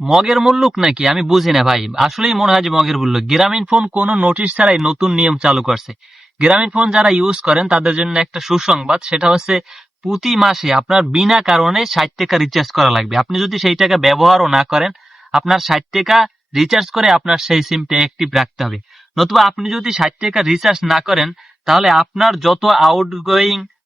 মগের মূল্যক নাকি? আমি বুঝি না ভাই। আসলেই মনে হয় যে মগের মূল্য গ্রামীণ ফোন কোনো নোটিশ ছাড়াই নতুন নিয়ম চালু করছে। গ্রামীণ ফোন যারা ইউজ করেন, তাদের জন্য একটা সুসংবাদ, সেটা হচ্ছে প্রতি মাসে আপনার বিনা কারণে ষাট টাকা রিচার্জ করা লাগবে। আপনি যদি সেই টাকা ব্যবহারও না করেন, আপনার ষাট টাকা রিচার্জ করে আপনার সেই সিমটা অ্যাক্টিভ রাখতে হবে। নতুবা আপনি যদি ষাট টাকা রিচার্জ না করেন, তাহলে আপনার যত আউটগোয়িং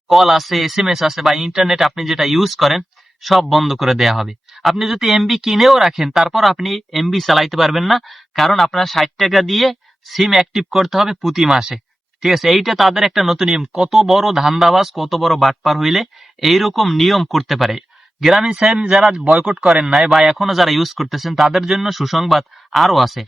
কল আছে এস এম এস আছে বা ইন্টারনেট আপনি যেটা ইউজ করেন সব বন্ধ করে দেওয়া হবে। আপনি যদি এমবি কিনেও রাখেন, তারপর আপনি এমবি চালাইতে পারবেন না, কারণ আপনার ষাট টাকা দিয়ে সিম অ্যাক্টিভ করতে হবে প্রতি মাসে। ঠিক আছে, এইটা তাদের একটা নতুন নিয়ম। কত বড় ধান্দাবাজ, কত বড় বাটপার হইলে এইরকম নিয়ম করতে পারে। গ্রামীণ সিম যারা বয়কট করেন নাই বা এখনও যারা ইউজ করতেছেন, তাদের জন্য সুসংবাদ আরও আছে।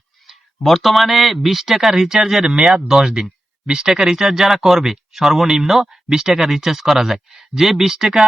বর্তমানে বিশ টাকা রিচার্জের মেয়াদ দশ দিন। বিশ টাকা রিচার্জ যারা করবে, সর্বনিম্ন বিশ টাকা রিচার্জ করা যায়। যে বিশ টাকা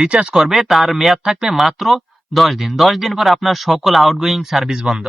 রিচার্জ করবে, তার মেয়াদ থাকবে মাত্র দশ দিন। দশ দিন পর আপনার সকল আউটগোয়িং সার্ভিস বন্ধ।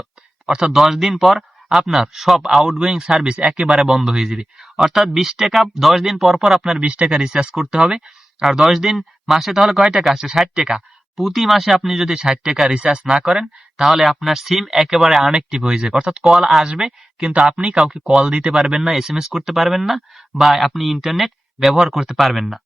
অর্থাৎ দশ দিন পর আপনার সব আউটগোয়িং সার্ভিস একেবারে বন্ধ হয়ে যাবে। অর্থাৎ বিশ টাকা, দশ দিন পর পর আপনার বিশ টাকা রিচার্জ করতে হবে। আর দশ দিন মাসে তাহলে কয় টাকা আসে? ষাট টাকা। প্রতি মাসে আপনি যদি ষাট টাকা রিচার্জ না করেন, তাহলে আপনার সিম একেবারে আনএক্টিভ হয়ে যাবে। অর্থাৎ কল আসবে, কিন্তু আপনি কাউকে কল দিতে পারবেন না এস করতে পারবেন না, বা আপনি ইন্টারনেট ব্যবহার করতে পারবেন না।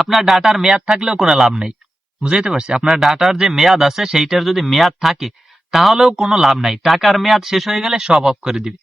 আপনার ডাটার মেয়াদ থাকলেও কোনো লাভ নেই। বুঝতে পারছি? আপনার ডাটার যে মেয়াদ আছে, সেইটার যদি মেয়াদ থাকে, তাহলেও কোনো লাভ নাই। টাকার মেয়াদ শেষ হয়ে গেলে সব অফ করে দিবে।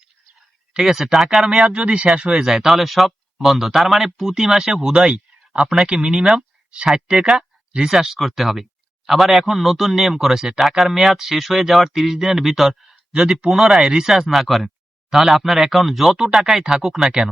ঠিক আছে? টাকার মেয়াদ যদি শেষ হয়ে যায়, তাহলে সব বন্ধ। তার মানে প্রতি মাসে হুদাই আপনাকে মিনিমাম ষাট টাকা রিচার্জ করতে হবে। আবার এখন নতুন নিয়ম করেছে, টাকার মেয়াদ শেষ হয়ে যাওয়ার তিরিশ দিনের ভিতর যদি পুনরায় রিচার্জ না করেন, তাহলে আপনার অ্যাকাউন্ট যত টাকাই থাকুক না কেন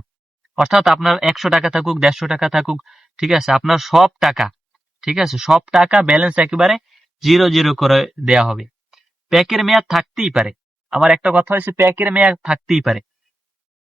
অর্থাৎ আপনার একশো টাকা থাকুক, দেড়শো টাকা থাকুক, ঠিক আছে? আপনার সব টাকা, ঠিক আছে? সব টাকা ব্যালেন্স একেবারে জিরো জিরো করে দেয়া হবে। প্যাকের মেয়াদ থাকতেই পারে। আমার একটা কথা হয়েছে, প্যাকের মেয়াদ থাকতেই পারে।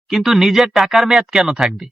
কিন্তু নিজের টাকার মেয়াদ কেন থাকবে?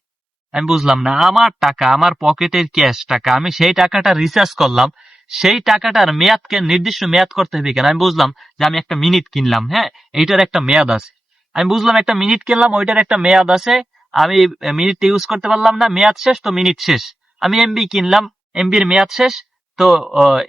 আমি বুঝলাম না। আমার টাকা, আমার পকেটের ক্যাশ টাকা, আমি সেই টাকাটা রিচার্জ করলাম, সেই টাকাটার মেয়াদকে নির্দিষ্ট মেয়াদ করতে হবে কেন? আমি বুঝলাম যে আমি একটা মিনিট কিনলাম হ্যাঁ? এইটার একটা মেয়াদ আছে। আমি বুঝলাম একটা মিনিট কিনলাম, ওইটার একটা মেয়াদ আছে আমি মিনিট ইউজ করতে পারলাম না, মেয়াদ শেষ তো মিনিট শেষ। আমি এমবি কিনলাম এমবির মেয়াদ শেষ তো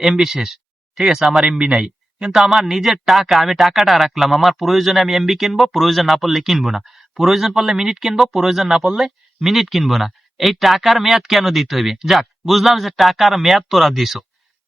এমবি শেষ। ঠিক আছে, আমার এমবি নাই। কিন্তু আমার নিজের টাকা, আমি টাকাটা রাখলাম। আমার প্রয়োজনে আমি এমবি কিনবো, প্রয়োজন না পড়লে কিনবো না। প্রয়োজন পড়লে মিনিট কিনবো, প্রয়োজন না পড়লে মিনিট কিনবো না। এই টাকার মেয়াদ কেন দিতে হইবে যাক, বুঝলাম যে টাকার মেয়াদ তোরা দিছো।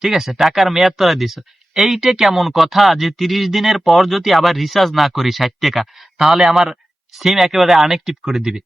ঠিক আছে, টাকার মেয়াদ তোরা দিছো। এইটা কেমন কথা যে তিরিশ দিনের পর যদি আবার রিচার্জ না করি ষাট টাকা, তাহলে আমার সিম একেবারে আনএক্টিভ করে দিবে।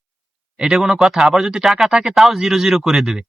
এটা কোনো কথা। আবার যদি টাকা থাকে, তাও জিরো জিরো করে দেবে।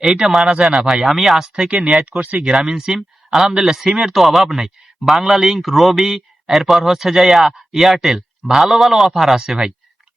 এইটা মানা যায় না ভাই। আমি আজ থেকে নিয়াত করছি গ্রামীণ সিম। আলহামদুলিল্লাহ, সিমের তো অভাব নাই। বাংলা লিঙ্ক রবি, এরপর হচ্ছে যে এয়ারটেল ভালো ভালো অফার আছে ভাই।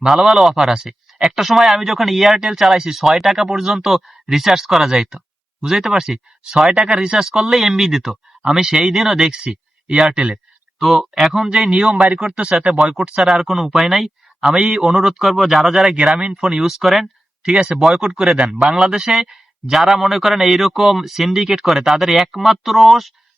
ভালো ভালো অফার আছে। একটা সময় আমি যখন এয়ারটেল চালাইছি, ছয় টাকা পর্যন্ত রিচার্জ করা যাইতো। বুঝাইতে পারছি? ছয় টাকা রিচার্জ করলেই এমবি দিত। আমি সেই দিনও দেখছি এয়ারটেলের তো এখন যে নিয়ম বাইর করতেছে, এতে বয়কট ছাড়া আর কোনো উপায় নাই। আমি অনুরোধ করব, যারা যারা গ্রামীণ ফোন ইউজ করেন, ঠিক আছে বয়কট করে দেন। বাংলাদেশে যারা মনে করেন এইরকম সিন্ডিকেট করে, তাদের একমাত্র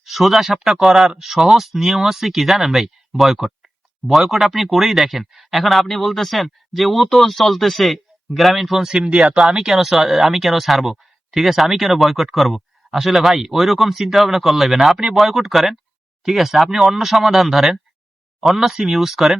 সোজা সাপটা করার সহজ নিয়ম হচ্ছে কি জানেন ভাই? বয়কট বয়কট আপনি করেই দেখেন। এখন আপনি বলতেছেন যে, ও তো চলতেছে গ্রামীণ ফোন সিম দিয়া, তো আমি কেন আমি কেন ছাড়বো? ঠিক আছে, আমি কেন বয়কট করব? আসলে ভাই ওই রকম চিন্তা ভাবনা করলে না। আপনি বয়কট করেন ঠিক আছে? আপনি অন্য সমাধান ধরেন, অন্য সিম ইউজ করেন।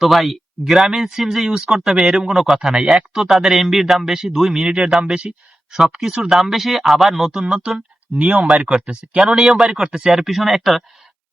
তো ভাই, গ্রামীণ সিম যে ইউজ করতে হবে এরকম কোনো কথা নাই। এক তো তাদের এমবির দাম বেশি, দুই মিনিটের দাম বেশি। সবকিছুর দাম বেশি, আবার নতুন নতুন নিয়ম বাইর করতেছে। কেন নিয়ম বাইর করতেছে? এর পিছনে একটা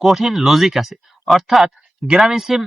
কঠিন লজিক আছে। অর্থাৎ, গ্রামীণ সিম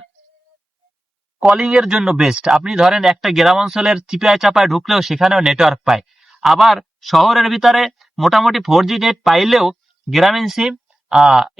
কলিং এর জন্য বেস্ট আপনি ধরেন, একটা গ্রাম অঞ্চলের চিপায় চাপায় ঢুকলেও সেখানেও নেটওয়ার্ক পায়। আবার শহরের ভিতরে মোটামুটি ফোর জি নেট পাইলেও গ্রামীণ সিম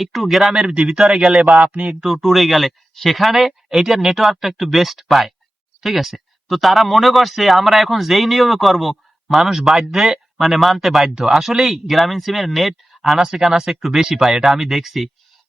একটু গ্রামের ভিতরে গেলে বা আপনি একটু ট্যুরে গেলে, সেখানে এইটার নেটওয়ার্কটা একটু বেস্ট পায়। ঠিক আছে? তো তারা মনে করছে, আমরা এখন যেই নিয়মে করব, মানুষ বাধ্যে মানে মানতে বাধ্য। আসলেই গ্রামীণ সিমের নেট আনাসে কানাসে একটু বেশি পায়, এটা আমি দেখছি।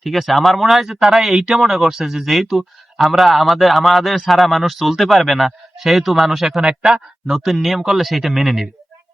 ঠিক আছে? আমার মনে হয় যে তারা এইটা মনে করছে যে যেহেতু আমরা আমাদের আমাদের সারা মানুষ চলতে পারবে না, সেহেতু মানুষ এখন একটা নতুন নিয়ম করলে সেইটা মেনে নেবে।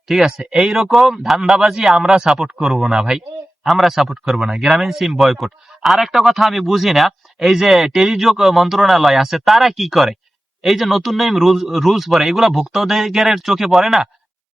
ঠিক আছে? এইরকম ধান্দাবাজি আমরা সাপোর্ট করব না ভাই। আমরা সাপোর্ট করব না। গ্রামীণ সিম বয়কট আর একটা কথা আমি বুঝি না, এই যে টেলিযোগ মন্ত্রণালয় আছে, তারা কি করে? এই যে নতুন নিয়ম রুলস পরে, এগুলো ভোক্তাদের চোখে পড়ে না?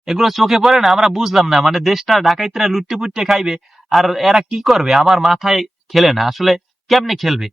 এগুলো চোখে পড়ে না, আমরা বুঝলাম না। মানে দেশটা ডাকাইতরা লুটতে পুটতে খাইবে, আর এরা কি করবে? আমার মাথায় খেলে না। আসলে কেমনে খেলবে?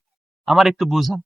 আমার একটু বুঝান।